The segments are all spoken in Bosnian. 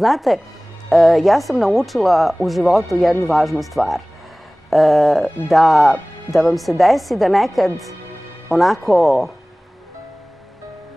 Znate, e, ja sam naučila u životu jednu važnu stvar. E, da, da vam se desi da nekad onako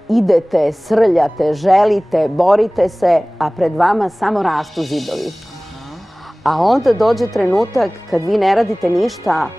idete, srljate, želite, borite se, a pred vama samo rastu zidovi. A onda dođe trenutak kad vi ne radite ništa,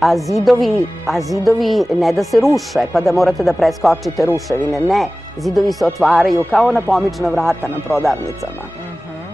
a zidovi, a zidovi ne da se ruše, pa da morate da preskočite ruševine. Ne, zidovi se otvaraju kao na pomična vrata na prodavnicama.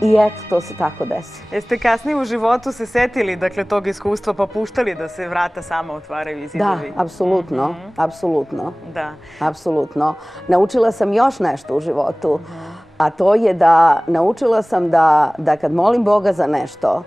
I eto, to se tako desi. Jeste kasnije u životu se setili dakle, tog iskustva pa puštali da se vrata sama otvaraju i zidovi? Da, apsolutno, mm -hmm. apsolutno. Da. Apsolutno. Naučila sam još nešto u životu, mm -hmm. A to je da naučila sam da, da kad molim Boga za nešto,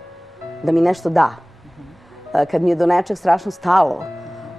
da mi nešto da. -hmm. Kad mi je do nečeg strašno stalo,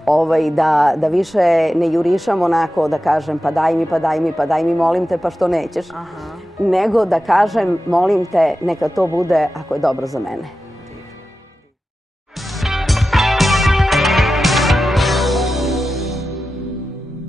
ovaj, da, da više ne jurišam onako da kažem pa daj mi, pa daj mi, pa daj mi, molim te, pa što nećeš. Aha nego da kažem, molim te, neka to bude ako je dobro za mene.